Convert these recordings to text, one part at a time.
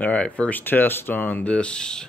All right, first test on this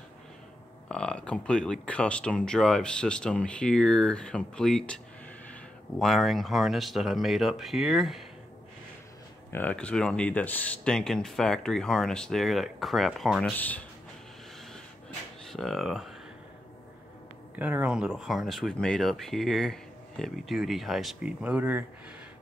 uh, completely custom drive system here, complete wiring harness that I made up here. Because uh, we don't need that stinking factory harness there, that crap harness. So, got our own little harness we've made up here. Heavy duty, high speed motor,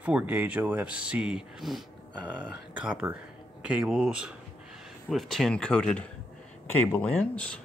4 gauge OFC uh, copper cables with tin coated cable ends.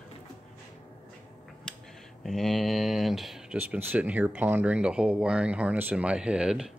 And just been sitting here pondering the whole wiring harness in my head.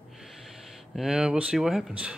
And we'll see what happens.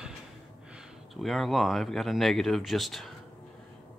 So we are live. Got a negative just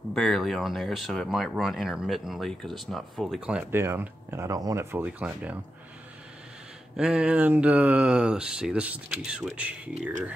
barely on there, so it might run intermittently because it's not fully clamped down, and I don't want it fully clamped down. And uh, let's see, this is the key switch here.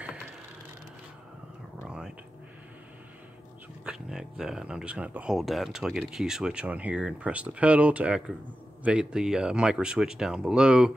Connect that. And I'm just going to have to hold that until I get a key switch on here and press the pedal to activate the uh, micro switch down below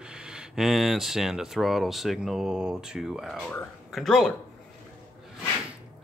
and send a throttle signal to our controller.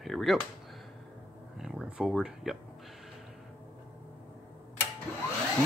Here we go. And we're in forward. Yep.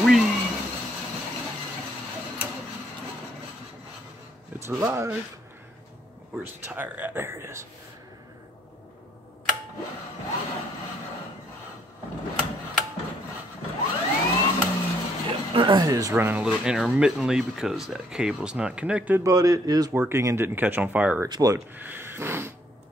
Whee! It's alive. Where's the tire at? There it is. is running a little intermittently because that cable's not connected, but it is working and didn't catch on fire or explode.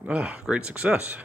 Oh, great success.